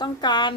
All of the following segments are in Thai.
ต้องการ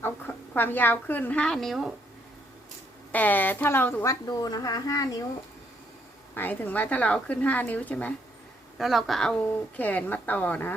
เอาความยาวขึ้นห้านิ้ว แต่ถ้าเราวัดดูนะคะห้านิ้ว หมายถึงว่าถ้าเราขึ้นห้านิ้วใช่ไหมแล้วเราก็เอาแขนมาต่อนะ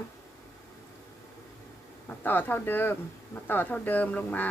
มาต่อเท่าเดิม มาต่อเท่าเดิมลงมา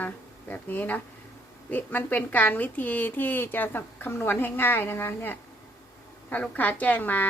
แบบนี้นะมันเป็นการวิธีที่จะคำนวณให้ง่ายนะคะ เนี่ย ถ้าลูกค้าแจ้งมา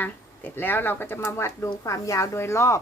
เสร็จแล้วเราก็จะมาวัดดูความยาวโดยรอบ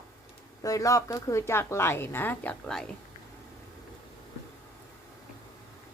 โดยรอบก็คือจากไหล่นะ จากไหล่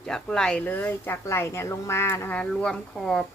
จากไหล่เลย จากไหล่เนี่ยลงมานะคะ รวมขอบ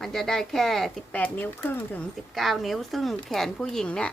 มันจะได้แค่สิบแปดนิ้วครึ่งถึงสิบเก้านิ้ว ซึ่งแขนผู้หญิงเนี่ย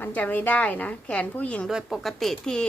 มันจะไม่ได้นะ แขนผู้หญิงโดยปกติที่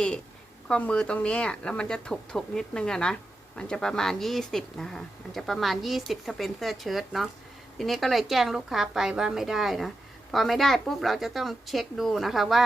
ข้อมือตรงนี้แล้วมันจะถกถกๆนิดนึงอะนะ มันจะประมาณยี่สิบนะคะ มันจะประมาณยี่สิบถ้าเป็นเสื้อเชิ้ตเนาะ ทีนี้ก็เลยแจ้งลูกค้าไปว่าไม่ได้นะ พอไม่ได้ปุ๊บเราจะต้องเช็คดูนะคะว่า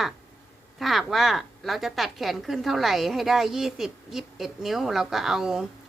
ถ้าหากว่าเราจะตัดแขนขึ้นเท่าไหร่ให้ได้ยี่สิบยิบเอ็ดนิ้ว เราก็เอา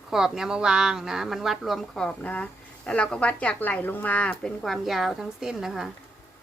ขอบเนี่ยมาวางนะ มันวัดรวมขอบนะคะแล้วเราก็วัดจากไหล่ลงมาเป็นความยาวทั้งสิ้นนะคะ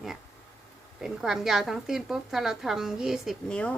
เนี่ย เป็นความยาวทั้งสิ้นปุ๊บถ้าเราทำยี่สิบนิ้ว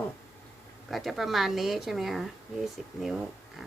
ก็จะประมาณนี้ใช่ไหมคะยี่สิบนิ้วอะ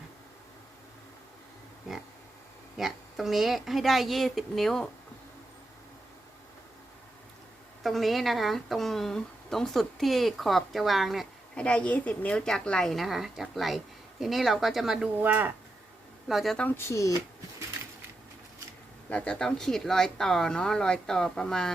เนี่ย เนี่ย ตรงนี้ให้ได้ยี่สิบนิ้ว ตรงนี้นะคะ ตรงตรงสุดที่ขอบจะวางเนี่ย ให้ได้ยี่สิบนิ้วจากไหลนะคะ จากไหล ทีนี้เราก็จะมาดูว่า เราจะต้องขีด เราจะต้องขีดรอยต่อเนาะรอยต่อประมาณ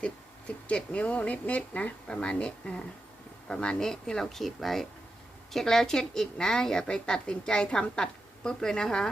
สิบสิบเจ็ดนิ้วนิดๆนะประมาณนี้นะคะประมาณนี้ที่เราขีดไว้ เช็คแล้วเช็คอีกนะ อย่าไปตัดสินใจทำตัดปุ๊บเลยนะคะ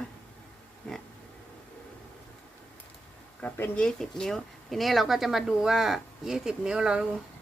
เนี่ย ก็เป็นยี่สิบนิ้ว ทีนี้เราก็จะมาดูว่ายี่สิบนิ้วเรา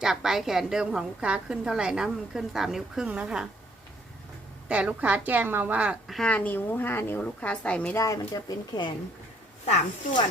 จากปลายแขนเดิมของลูกค้าขึ้นเท่าไหร่นะมันขึ้นสามนิ้วครึ่งนะคะ แต่ลูกค้าแจ้งมาว่าห้านิ้วห้านิ้วลูกค้าใส่ไม่ได้มันจะเป็นแขนสามส่วน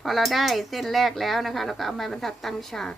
พอเราได้เส้นแรกแล้วนะคะ เราก็เอาไม้บรรทัดตั้งฉาก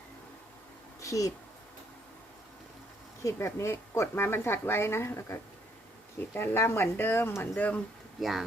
ขีด ขีดแบบนี้กดไม้บรรทัดไว้นะแล้วก็ขีดด้านล่างเหมือนเดิมเหมือนเดิมทุกอย่าง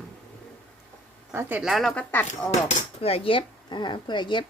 พอเสร็จแล้วเราก็ตัดออกเผื่อเย็บนะคะเผื่อเย็บ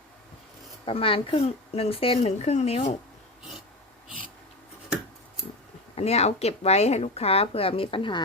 ประมาณครึ่งหนึ่งเซนถึงครึ่งนิ้ว อันนี้เอาเก็บไว้ให้ลูกค้าเผื่อมีปัญหา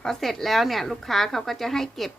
พอเสร็จแล้วเนี่ยลูกค้าเขาก็จะให้เก็บ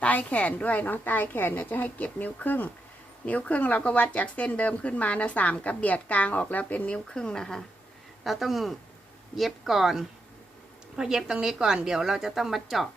ใต้แขนด้วยเนาะใต้แขนเนี่ยจะให้เก็บนิ้วครึ่ง นิ้วครึ่งเราก็วัดจากเส้นเดิมขึ้นมานะสามกับเบียดกลางออกแล้วเป็นนิ้วครึ่งนะคะ เราต้องเย็บก่อน พอเย็บตรงนี้ก่อนเดี๋ยวเราจะต้องมาเจาะ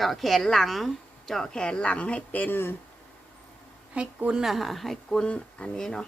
เจาะแขนหลัง เจาะแขนหลังให้เป็น ให้กุ้นอะค่ะ ให้กุ้นอันนี้เนาะ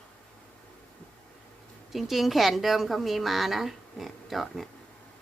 จริง ๆ แขนเดิมเขามีมานะ เนี่ย เจาะเนี่ย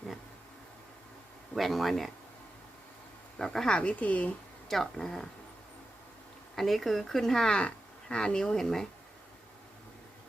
เนี่ยแหว่งมาเนี่ย เราก็หาวิธีเจาะนะคะ อันนี้คือขึ้นห้าห้านิ้วเห็นไหม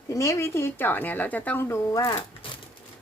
ทีนี้วิธีเจาะเนี่ย เราจะต้องดูว่า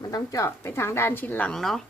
มันต้องเจาะไปทางด้านชิ้นหลังเนาะ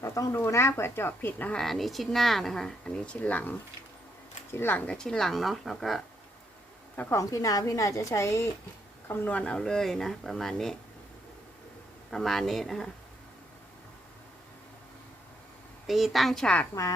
เราต้องดูนะเผื่อเจาะผิดนะคะ อันนี้ชิ้นหน้านะคะ อันนี้ชิ้นหลัง ชิ้นหลังกับชิ้นหลังเนาะแล้วก็ถ้าของพี่นาพี่นาจะใช้คำนวณเอาเลยนะ ประมาณนี้ ประมาณนี้นะคะ ตีตั้งฉากมา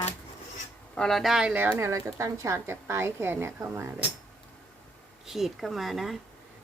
พอเราได้แล้วเนี่ย เราจะตั้งฉากจากปลายแขนเนี่ยเข้ามาเลย ขีดเข้ามานะ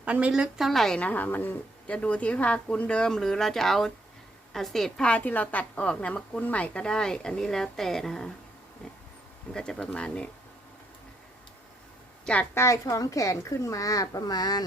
มันไม่ลึกเท่าไหร่นะคะ มันจะดูที่ผ้ากุนเดิมหรือเราจะเอา เศษผ้าที่เราตัดออกเนี่ยมากุ้นใหม่ก็ได้ อันนี้แล้วแต่นะคะเนี่ยมันก็จะประมาณนี้ จากใต้ท้องแขนขึ้นมาประมาณ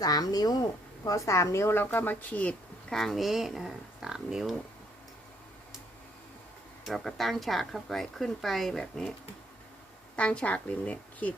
สามนิ้ว พอสามนิ้วเราก็มาขีดข้างนี้นะคะสามนิ้ว เราก็ตั้งฉากเข้าไปขึ้นไปแบบนี้ ตั้งฉากริมเนี่ยขีด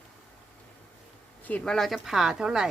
ขีดว่าเราจะผ่าเท่าไหร่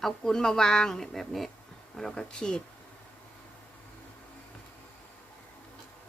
เอากุนมาวางเนี่ยแบบนี้ แล้วเราก็ขีด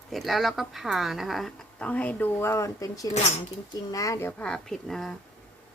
เสร็จแล้วเราก็ผ่านะคะ ต้องให้ดูว่ามันเป็นชิ้นหลังจริง ๆ นะ เดี๋ยวผ่าผิดนะคะ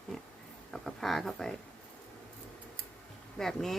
เนี่ยเราก็ผ่าเข้าไป แบบนี้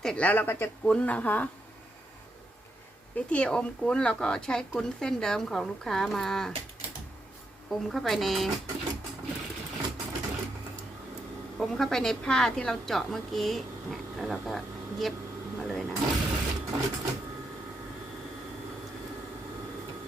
เสร็จแล้วเราก็จะกุ้นนะคะ วิธีอมกุ้นเราก็ใช้กุ้นเส้นเดิมของลูกค้ามา อมเข้าไปในอมเข้าไปในผ้าที่เราเจาะเมื่อกี้เนี่ยแล้วเราก็เย็บมาเลยนะ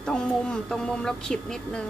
ตรงมุมตรงมุมเราขีบนิดนึง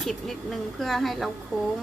ขีบนิดนึงเพื่อให้เราโค้ง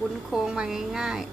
วุ้นโค้งมาง่าย ๆ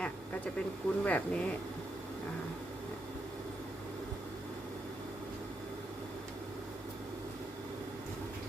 เนี่ยก็จะเป็นกุ้นแบบนี้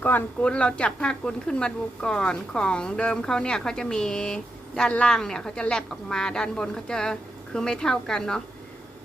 ก่อนกุ้นเราจับผ้ากุ้นขึ้นมาดูก่อนของเดิมเขาเนี่ยเขาจะมีด้านล่างเนี่ยเขาจะแลบออกมาด้านบนเขาจะคือไม่เท่ากันเนาะ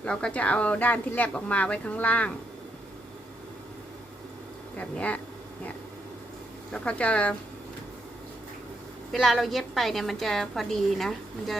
เราก็จะเอาด้านที่แลบออกมาไว้ข้างล่าง แบบเนี้ยเนี่ยแล้วเขาจะ เวลาเราเย็บไปเนี่ยมันจะพอดีนะ มันจะ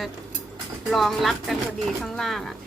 รองรับกันพอดีข้างล่างอะ่ะ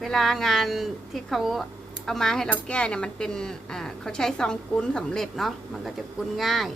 เวลางานที่เขาเอามาให้เราแก้เนี่ยมันเป็นเขาใช้ซองกุ้นสำเร็จเนาะมันก็จะกุ้นง่าย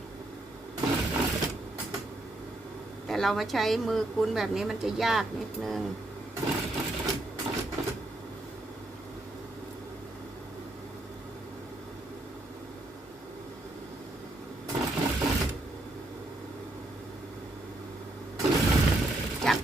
แต่เรามาใช้มือกุ้นแบบนี้มันจะยากนิดนึง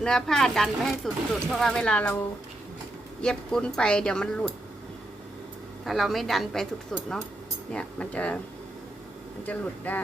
เนื้อผ้าดันไม่ให้สุดๆ เพราะว่าเวลาเราเย็บกุ้นไปเดี๋ยวมันหลุด ถ้าเราไม่ดันไปสุดๆเนาะเนี่ย มันจะ มันจะหลุดได้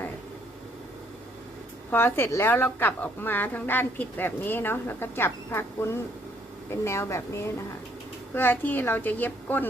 พอเสร็จแล้วเรากลับออกมาทางด้านผิดแบบนี้เนาะแล้วก็จับผ้ากุ้นเป็นแนวแบบนี้นะคะ เพื่อที่เราจะเย็บก้น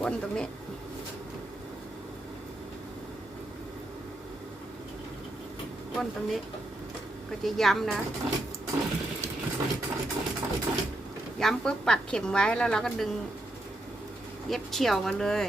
ก้นตรงนี้ก้นตรงนี้ ก็จะย้ำนะ ย้ำปุ๊บปักเข็มไว้แล้วเราก็ดึง เย็บเฉียวมาเลย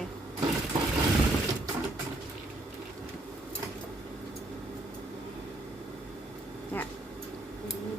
เนี่ย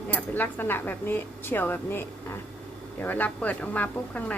เนี่ยเป็นลักษณะแบบนี้เฉียวแบบนี้อะเดี๋ยวเวลาเปิดออกมาปุ๊บข้างใน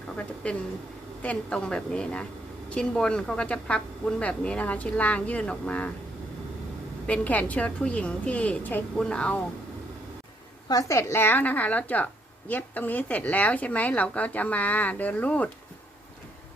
เขาก็จะเป็นเต้นตรงแบบนี้นะ ชิ้นบนเขาก็จะพับกุ้นแบบนี้นะคะ ชิ้นล่างยื่นออกมา เป็นแขนเชิ้ตผู้หญิงที่ใช้กุนเอา พอเสร็จแล้วนะคะ เราเจาะเย็บตรงนี้เสร็จแล้วใช่ไหมเราก็จะมาเดินรูด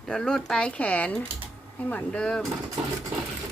เดินรูดปลายแขนให้เหมือนเดิม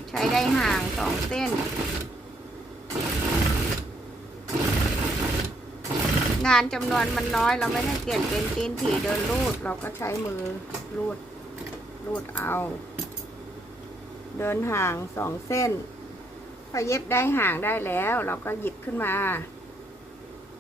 ใช้ได้ห่างสองเส้น งานจำนวนมันน้อยเราไม่ได้เปลี่ยนเป็นตีนผีเดินรูด เราก็ใช้มือรูดรูดเอา เดินห่างสองเส้น อเย็บได้ห่างได้แล้ว เราก็หยิบขึ้นมา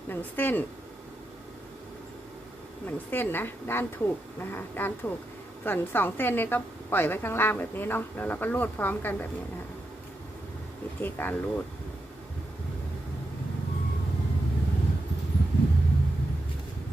หนึ่งเส้นหนึ่งเส้นนะ ด้านถูกนะคะ ด้านถูก ส่วนสองเส้นนี้ก็ปล่อยไว้ข้างล่างแบบนี้เนาะ แล้วเราก็รูดพร้อมกันแบบนี้นะคะ วิธีการรูด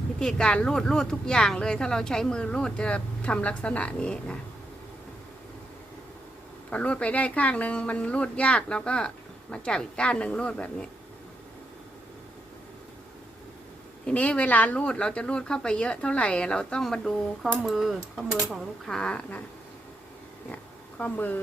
วิธีการรูดรูดทุกอย่างเลย ถ้าเราใช้มือรูดจะทำลักษณะนี้นะ พอรูดไปได้ข้างหนึ่งมันรูดยากเราก็มาจับอีกด้านหนึ่งรูดแบบนี้ ทีนี้เวลารูดเราจะรูดเข้าไปเยอะเท่าไหร่ เราต้องมาดูข้อมือข้อมือของลูกค้านะเนี่ยข้อมือ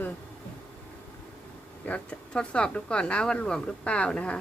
เดี๋ยวทดสอบดูก่อนนะว่าหลวมหรือเปล่านะคะ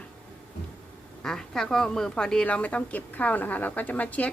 อะถ้าข้อมือพอดีเราไม่ต้องเก็บเข้านะคะ เราก็จะมาเช็ค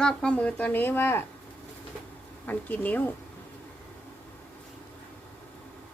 รอบข้อมือตัวนี้ว่า มันกี่นิ้ว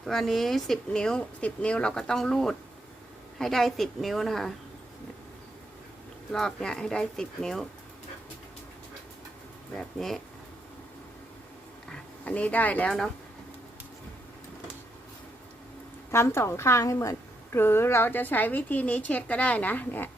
ตัวนี้สิบนิ้วสิบนิ้วเราก็ต้องรูด ให้ได้สิบนิ้วนะคะ รอบเนี้ยให้ได้สิบนิ้ว แบบนี้ อันนี้ได้แล้วเนาะทำสองข้างให้เหมือน หรือเราจะใช้วิธีนี้เช็คก็ได้นะ เนี่ย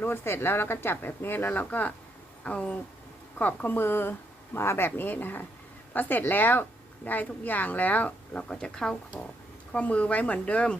รูดเสร็จแล้วเราก็จับแบบนี้แล้วเราก็เอาขอบข้อมือมาแบบนี้นะคะ พอเสร็จแล้ว ได้ทุกอย่างแล้ว เราก็จะเข้าขอบข้อมือไว้เหมือนเดิม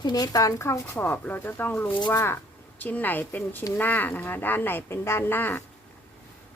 ทีนี้ตอนเข้าขอบเราจะต้องรู้ว่าชิ้นไหนเป็นชิ้นหน้านะคะ ด้านไหนเป็นด้านหน้า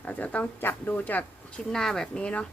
เราจะต้องจับดูจากชิ้นหน้าแบบนี้เนาะ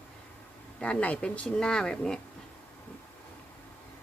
ด้านไหนเป็นชิ้นหน้าแบบนี้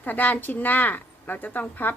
ถ้าด้านชิ้นหน้าเราจะต้องพับ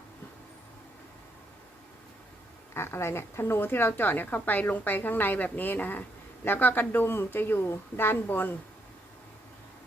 อะไรเนี่ยธนูที่เราเจาะเนี่ยเข้าไปลงไปข้างในแบบนี้นะคะแล้วก็กระดุมจะอยู่ด้านบน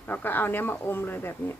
เราก็เอาเนี้ยมาอมเลยแบบนี้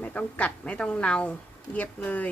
ไม่ต้องกัดไม่ต้องเนาเย็บเลย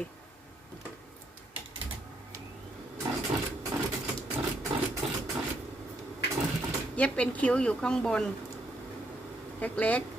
เย็บเป็นคิ้วอยู่ข้างบน เล็กๆ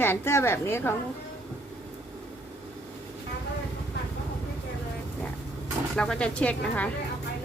ขนเสื้อแบบนี้เขาเนี่ยเราก็จะเช็คนะคะ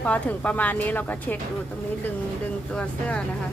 พอถึงประมาณนี้เราก็เช็คดูตรงนี้ดึงดึงตัวเสื้อนะคะ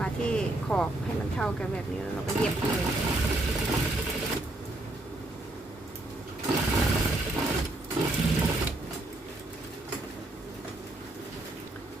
มาที่ขอบให้มันเท่ากันแบบนี้แล้วเราก็เย็บเลย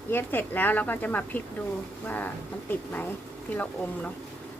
เย็บเสร็จแล้วเราก็จะมาพลิกดูว่ามันติดไหมที่เราอมเนาะ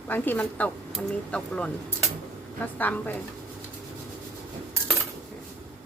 บางทีมันตกมันมีตกหล่น ก็ซ้ำไป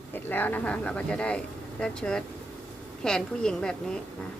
เสร็จแล้วนะคะ เราก็จะได้เสื้อเชิ้ตแขนผู้หญิงแบบนี้นะ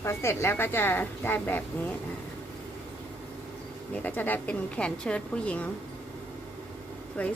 พอเสร็จแล้วก็จะได้แบบนี้นะนี่ก็จะได้เป็นแขนเชิ้ตผู้หญิง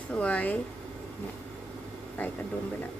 สวยๆเนี่ยใส่กระดุมไปแล้ว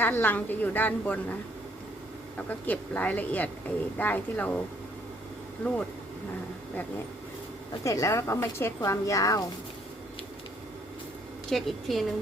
ด้านลังจะอยู่ด้านบนนะเราก็เก็บรายละเอียดไอ้ได้ที่เรารูดนะแบบนี้พอเสร็จแล้วเราก็มาเช็คความยาว เช็คอีกทีหนึ่ง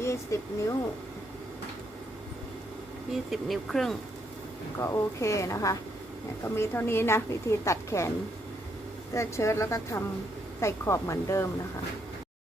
ยี่สิบนิ้วยี่สิบนิ้วครึ่ง ก็โอเคนะคะเนี่ยก็มีเท่านี้นะ วิธีตัดแขนเสื้อเชิ้ตแล้วก็ทำ ใส่ขอบเหมือนเดิมนะคะ